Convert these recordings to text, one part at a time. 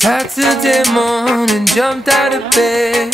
Saturday morning, jumped out of bed,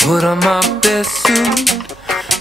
put on my best suit,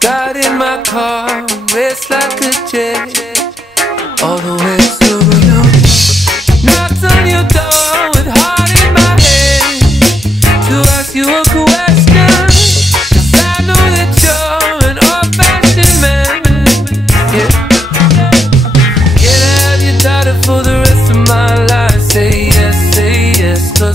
got in my car, raced like a jet, all the way to the Knocked on your door with.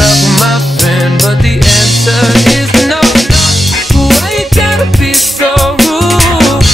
love my friend, but the answer is no. Why you gotta be so rude?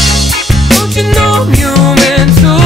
Don't you know I'm human too?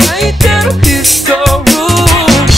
Why you gotta be so rude?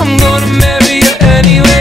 I'm gonna marry you anyway.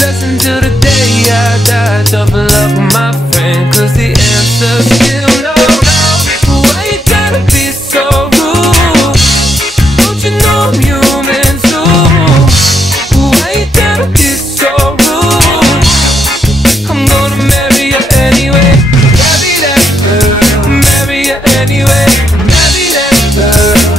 listen to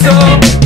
so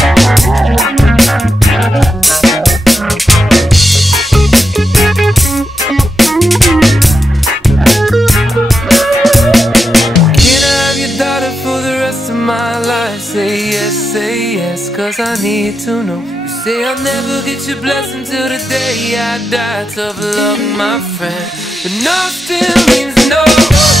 say yes, say yes, cause I need to know. You say I'll never get your blessing till the day I die. Tough luck, my friend. But no still means no.